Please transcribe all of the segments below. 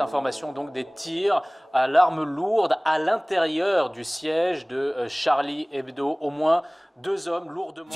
confirmation donc des tirs à l'arme lourde à l'intérieur du siège de euh, Charlie Hebdo. Au moins deux hommes lourdement.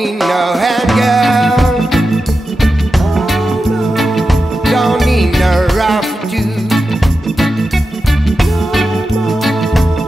need no hand girl. Don't need no rough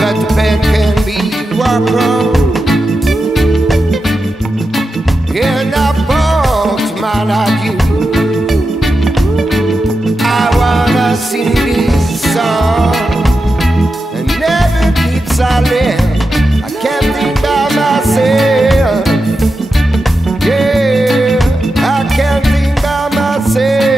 But the can be man, I. I wanna sing this song and never silent.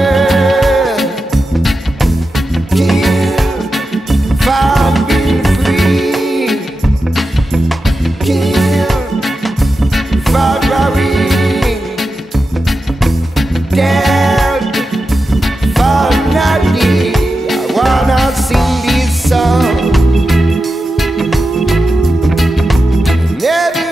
yeah.